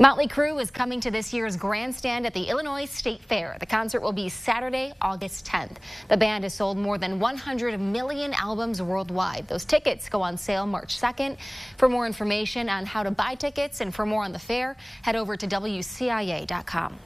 Mötley Crüe is coming to this year's grandstand at the Illinois State Fair. The concert will be Saturday, August 10th. The band has sold more than 100 million albums worldwide. Those tickets go on sale March 2nd. For more information on how to buy tickets and for more on the fair, head over to WCIA.com.